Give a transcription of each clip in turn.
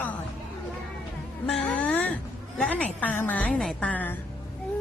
ก่อนม้า แล้วอันไหนตาม้าอยู่ไหนตา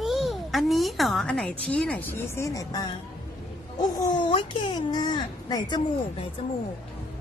นี่อันนี้เหรอ อันไหนชี้ไหนชี้ซิไหนตา โอ้โห เก่งอะ ไหนจมูกไหนจมูก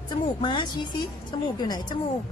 จมูกม้าชี้ซิจมูกอยู่ไหนจมูก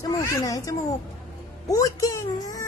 จมูกอยู่ไหนจมูก อุ้ยเก่งอะ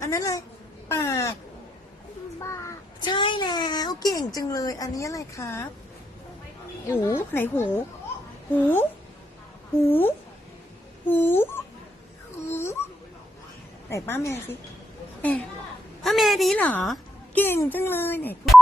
อันนั้นเลยปากบ้าใช่แล้วเก่งจังเลย อันนี้อะไรครับ หูไหนหู หู หูหู หู ไหนป้าแม่สิแม่ป้าแม่ดีเหรอ เก่งจังเลยไหนพูด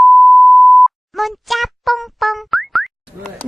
มนจับปองปอง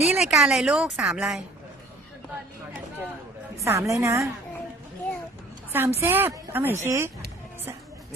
นี่รายการอะไรลูกสามอะไรสามอะไรนะเที่ยวสามแซบเอาใหม่สิส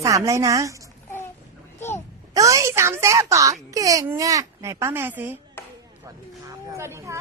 สามอะไรนะเอ่อเที่ยวเอ้ยสามแซบเหรอเก่งอะไหนป้าแม่สิ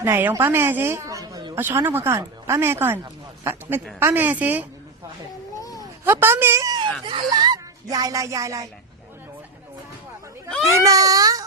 ไหนลองป้าแม่สิเอาช้อนออกมาก่อน ป้าแม่ก่อนป้าเป็นป้าแม่สิ เออป้าแม่น่ารักยายอะไรยายอะไรยายมา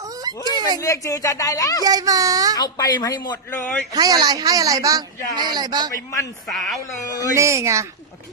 โอ้ยอุ๊ยเก่มันงเรียกชื่อจะได้แล้ว ยายมา เอาไปให้หมดเลยให้อะไรให้อะไรบ้างอย่ให้อะไรบ้าง เไปมั่นสาวเลยนี่ไง โอเค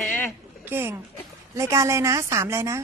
เก่ง รายการอะไรนะสามอะไรนะ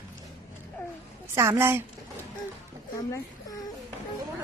สามอะไรสามอะไร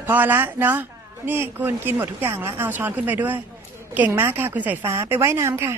พอละเนาะนี่คุณกินหมดทุกอย่างแล้วเอาช้อนขึ้นไปด้วย เก่งมากค่ะ คุณสายฟ้าไปว่ายน้ำค่ะ